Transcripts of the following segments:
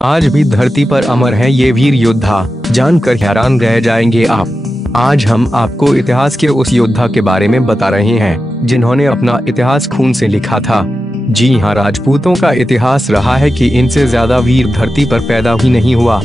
आज भी धरती पर अमर है ये वीर योद्धा, जानकर हैरान रह जाएँगे आप। आज हम आपको इतिहास के उस योद्धा के बारे में बता रहे हैं, जिन्होंने अपना इतिहास खून से लिखा था। जी हाँ राजपूतों का इतिहास रहा है कि इनसे ज़्यादा वीर धरती पर पैदा ही नहीं हुआ।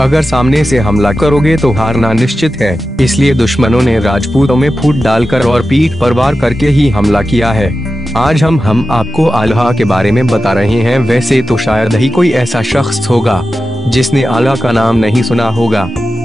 अगर सामने से हमला करोगे तो हारना निश्चित है, इसलिए दुश्मनों ने राजपूतों में फूट डालकर और पीठ पर वार करके ही हमला किया है। आज हम हम आपको आल्हा के बारे में बता रहे हैं। वैसे तो शायद ही कोई ऐसा शख्स होगा, जिसने आल्हा का नाम नहीं सुना होगा।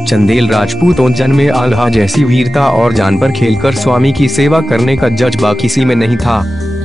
चंदेल राजपूतों जन्मे आल्हा जैसी वीरता और जान पर खेलकर स्वामी की सेवा करने का जज्बा किसी में नहीं था।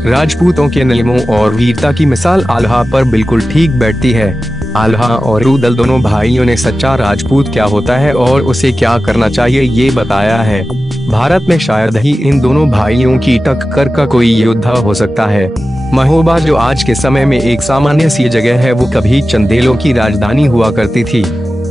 राजपूतों के नियमों और वीरता की मिसाल आल्हा पर बिल्कुल ठीक बैठती है। आल्हा और रूदल दोनों भाइयों ने सच्चा राजपूत क्या होता है और उसे क्या करना चाहिए, ये बताया है। भारत में शायद ही इन दोनों भाइयों की टक्कर का कोई योद्धा हो सकता है। महोबा जो आज के समय में एक सामान्य सी जगह है, वो कभी चंदेलों की राजधानी हुआ करती थी।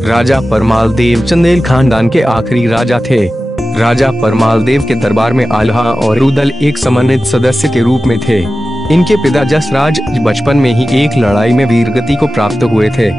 राजा परमाल देव चंदेल खानदान के आखिरी राजा थे। राजा परमाल देव के दरबार में आल्हा और रुदल एक समन्वित सदस्य के रूप में थे। इनके पिता जसराज बचपन में ही एक लड़ाई में वीरगति को प्राप्त हुए थे।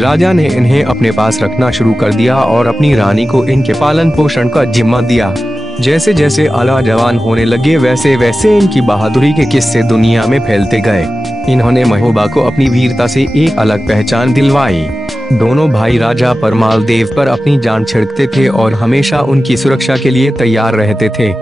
राजा ने इन्हें अपने पास रखना शुरू कर दिया और अपनी रानी को इनके पालन पोषण का जिम्मा दिया। जैसे जैसे आला जवान होने लगे वैसे वैसे इनकी बहादुरी के किस्से दुनिया में फैलते गए। इन्होंने महोबा को अपनी वीरता से एक अलग पहचान दिलवाई। दोनों भाई राजा परमाल देव पर अपनी जान छिड़कते थे और हमेशा उनकी सुरक्षा के लिए तैयार रहते थे।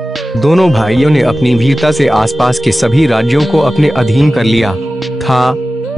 दोनों भाइयों ने अपनी वीरता से आसपास के सभी राज्यों को अपने अधीन कर लिया। था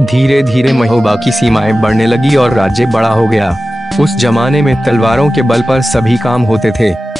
धीरे धीरे महोबा की सीमाएँ बढ़ने लगी और राज्य बड़ा हो गया। उस जमाने में तलवारों के बल पर सभी काम होते थे।